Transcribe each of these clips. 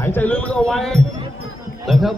ายใจลึกๆเอาไว้นะครับ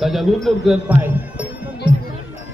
ก็จะลุ้นจนเกินไป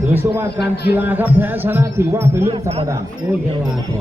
ถือซะว่าการกีฬาครับแพ้ชนะถือว่าเป็นเรื่องธรรมดาโอ้ยอยาวาพอ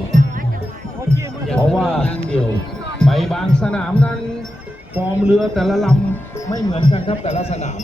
เพราะว่าอย่างเดียวไปบางสนามนั้นฟอร์มเรือแต่ละลำไม่เหมือนกันครับแต่ละสนาม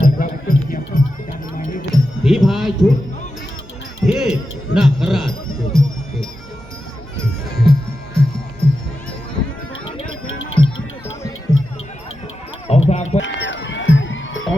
นะครับผีพายชุดเทพนาคราช ม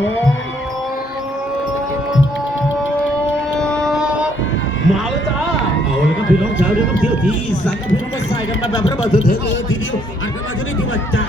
าแล้วจ้า เอาเลยครับพี่น้องชาวเรือท่องเที่ยวที่สังกับพี่น้องมาใส่กันมาแบบระเบิดเถิดๆเลยทีเดียวอันกันมาจะได้ที่ว่าจ้า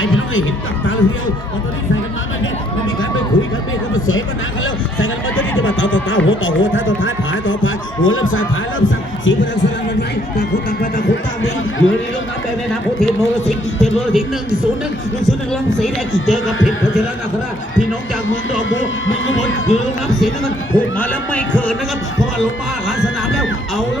พี่น้องได้เห็นกับตาเลยเดียวตอนนี้ใส่กันมาแบบนี้ไม่มีการไปคุยกันไม่เข้ามาเสยมานานกันแล้วใส่กันมาจะได้ที่ว่าต่อต่อต่อหัวต่อหัวท้ายต่อท้ายผายต่อผายหัวเริ่มใส่ผายเริ่มสั่งสีพลังแสดงกันไงต่างคนต่างไปต่างคนต่างเมืองเหลือในลงน้ำแดงในน้ำโพเทนโนรสิงเทนโนรสิงหนึ่งศูนย์หนึ่งหนึ่งศูนย์หนึ่งลำสีแดงเจอกับเพชรพัชรนาคราชพี่น้องจากเมืองดอกบัวเมืองอุบลเหลือลงน้ำสีนั่นมันพูดมาแล้วไม่เขินนะครับเพราะว่าลงมาหลายสนามแล้วเอาเล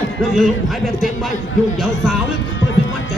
ยแล้วเหลือลงผายแบบเต็มใบยุ่งเหยาสาวเลย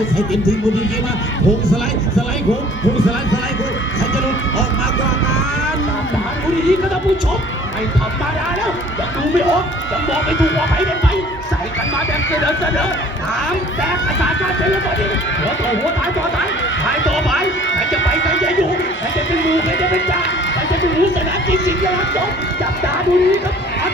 ดถึงวัดใจใส่เต็มทีมบุญยีมาโค้งสไลด์สไลด์โค้งโค้งสไลด์สไลด์โค้งใครจะหลุดออกมากว่ากันตามดูดีๆก็ท่านผู้ชมไม่ธรรมดาแล้วยังดูไม่ออกยังบอกไม่ถูกว่าไปได้ไหมใส่กันมาแบบเสนอเสนอถามแตกอาสาการเป็นแล้วตอนนี้หัวต่อหัวตายต่อตายตายต่อไปใครจะไปใครจะอยู่ใครจะเป็นหมูใครจะเป็นจ่าใครจะเป็นหมูสนามจริงจริงๆนะครับจบจับตาดูดีครับท่าน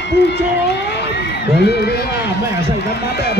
ผู้ชมก็เรียกได้ว่าแม่ใส่กันมาแบบ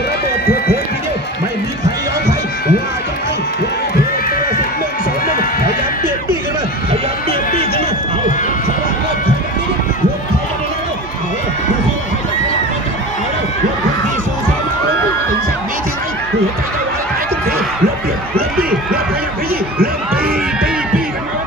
หัวใจจะวายตายทุกทีเริ่มบีเริ่มบีเริ่มพยายามขยี้เริ่มตีตีตีกันมา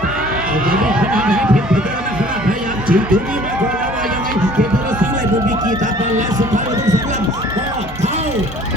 เอาใจว่าขนาดไหนเพชรพัชรนาคราชพยายามฉีกตรงนี้มาก่อนแล้วว่ายังไงเพชรพัชรสิงห์ไล่บนวิกีตาบอลและสุดท้ายเราต้องสองลำก็เข้า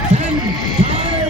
เส้นชัย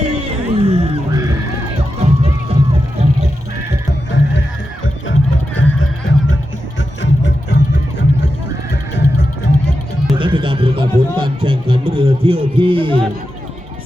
เป็นการประกาศผลการแข่งขันเรือเที่ยวที่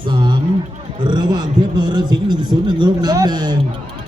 3 ระหว่งเทพนรสิงห์101ร่มน้ำแดง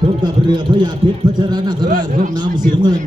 พบกับเรือพระยาพชรพัชรนาคราชร่มน้ำสีเงิน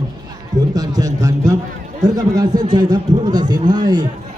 ผลการแข่งขันครับคณะกรรมการเส้นชัยครับผู้ตัดสินให้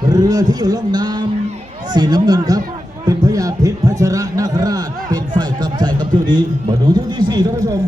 เรือที่อยู่ร่องน้ำสีน้ำเงินครับ เป็นพระยาพชรพัชรนาคราช เป็นฝ่ายกำชัยครับเที่ยวนี้มาดูช่วงที่สี่ท่านผู้ชม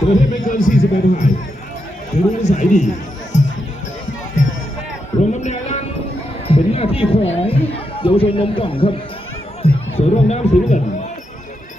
ตัวที่ไม่เกิน41หายถือว่านิสัยดีรวมน้ำแดงนั้นเป็นหน้าที่ของเยาวชนนมกล่องครับ ส่วนร่องน้ำสีเงิน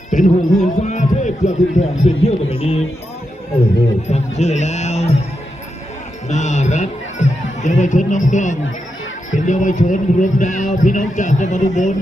เป็นห่วงเหือนฟ้าเทพประทุมทองเป็นเที่ยวต่อไปนี้ โอ้โหฟังชื่อแล้ว น่ารักเยาวชนน้องกล้อง เป็นเยาวชนรวมดาวพี่น้องจากจังหวัดอุบล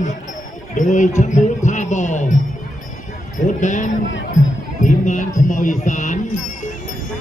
โดยชัมบูท่าบ่อโค้ดแบนทีมงานขมเมาอีสาน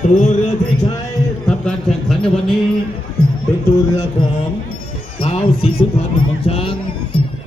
ตัวเรือที่ใช้ทำการแข่งขันในวันนี้ เป็นตัวเรือของเท้าศรีสุนทรหนุ่มของช้าง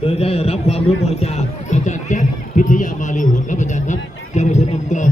โดยได้รับความร่วมมือจากอาจารย์แจ็คพิทยามาลีหุ่นครับอาจารย์ครับเยาวชนนำกลอง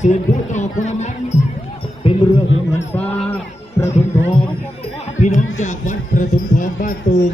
ส่วนผู้ต่อกรนั้น เป็นเรือหงส์หันฟ้าประทุมทองพี่น้องจากวัดประทุมทองบ้านตูม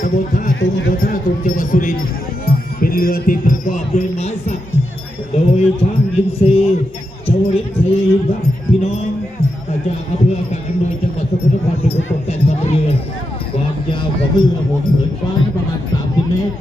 ตำบลท่าตูมอำเภอท่าตูมจังหวัดสุรินทร์เป็นเรือติดประกอบด้วยไม้สัก โดยช่างยินซีชวริตชัยยินครับพี่น้องจากอำเภออากาศอำนวยจังหวัดสกลนครเป็นคนตกแต่งทำเรือความยาวของเรือหงส์เหินฟ้าประมาณ 30 เมตร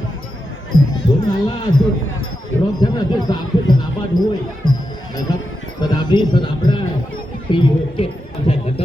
ผลงานล่าสุดรองแชมป์อันดับที่สามที่สนามบ้านห้วยนะครับ สนามนี้สนามแรกปี 67